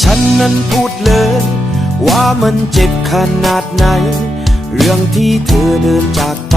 ฉันนั้นพูดเลย ว่ามันเจ็บขนาดไหน เรื่องที่เธอเดินจากไป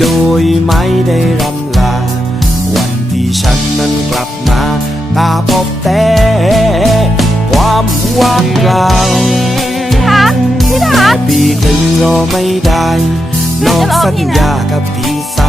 โดยไม่ได้รำลา วันที่ฉันนั้นกลับมา ตาพบแต่ความว่างเปล่าพี่ทักปีหนึ่งรอไม่ได้นอกสัญญากับพี่ใส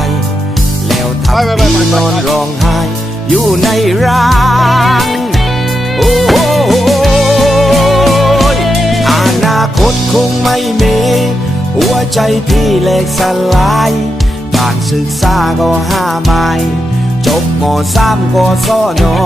แล้วทำพี่นอนร้องไห้อยู่ในร่าง ใจพี่แหลกสลายการศึกษาก็ห้าไม้จบมสามก็สอนอ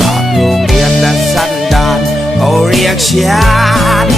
จากโรงเรียนดัดสันดานเขาเรียกฉัน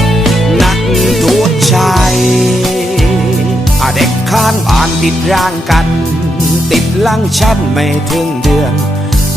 นักโทษชายเด็กข้างบ้านติดร่างกัน ติดลังฉันไม่ถึงเดือน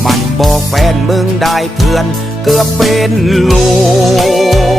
มันบอกแฟนมึงได้เพื่อน เกือบเป็นล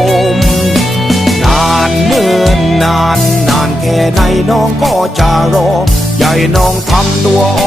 ม นน้องก็จะรอ ใหญ่น้องทำตัวอ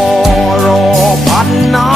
รอพันนา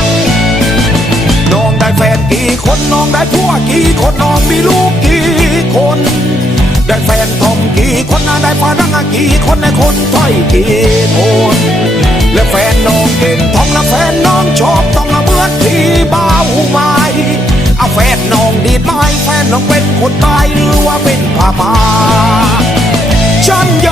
นน้องได้แฟนกี่คนน้องได้ผัวกี่คนน้องมีลูกกี่คน ได้แฟนทอมกี่คนนะได้ฝรั่งกี่คนในคนไทยกี่คน และแฟนน้องเก่งทองและ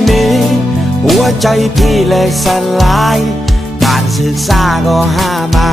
ม่มีหัวใจพี่แหลกสลาย การศึกษาก็ห้าไม้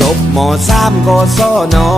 จบมสามก็สอนอ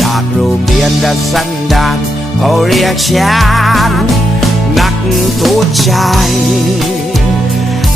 จากโรงเรียนดัดสันดานเขาเรียกฉันนักโทษชาย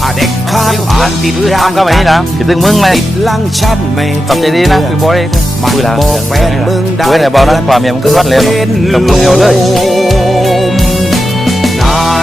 อาเด็กข้างบ้านติดร่างทำก็แบบนี้นะคิดถึงมึงไหมติดหลังฉันไม่ตอบใจดีนะคือบอยมันคุยแล้วบอกแฟนมึงได้คุยแต่เบานะความเมียมันก็รวดเร็วกับคนเดียวเลยน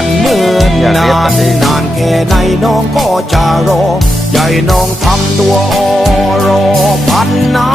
านเมื่อนอยากเรียนนากันนดินานแค่ไหนน้องก็จะรอ ใหญ่น้องทำตัวอรอพันนา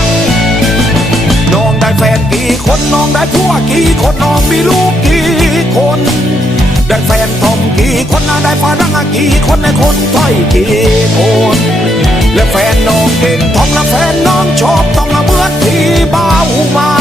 นน้องได้แฟนกี่คนน้องได้ผัวกี่คนน้องมีลูกกี่คน ได้แฟนทอมกี่คนนะได้ฝรั่งอะกี่คนในคนไทยกี่คนและแฟนน้องเก่งทองและแฟนน้องชอบต้องละเหมือนที่บ้าวไม้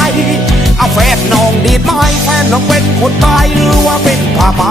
เอาแฟนน้อง ดีดไม้แฟนน้องเป็นคนตายหรือว่าเป็นผ้าม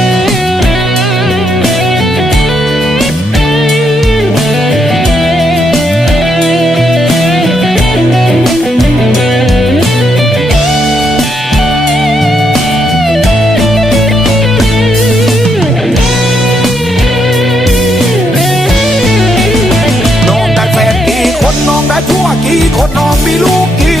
มีลูกกี่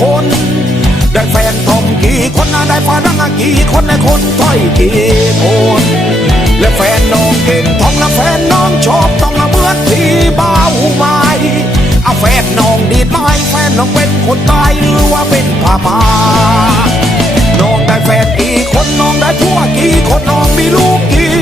คน ได้แฟนทอมกี่คนนะได้ฝรั่งกี่คนในคนไทยกี่คน และแฟนน้องเก่งทองและแฟนน้องชอบต้องละเหมือนที่บ้าวไม้เอาแฟนน้องดีดไม้แฟนน้องเป็นคนตายหรือว่าเป็นผ้ามาน้องได้แฟนกี่คนน้องได้ผัวกี่คนน้องมีลูกกี่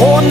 คน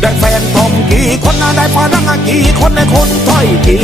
ได้แฟนทอมกี่คนนะได้ฝรั่งกี่คนในคนไทยกี่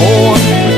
คน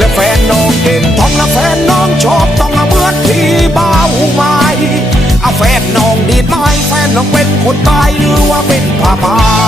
และแฟนน้องเก่งทองและแฟนน้องชอบต้องละเมิดที่เบาไม้เอาแฟนน้องดีดไม้แฟนน้องเป็นคนตายหรือว่าเป็นผ้าพา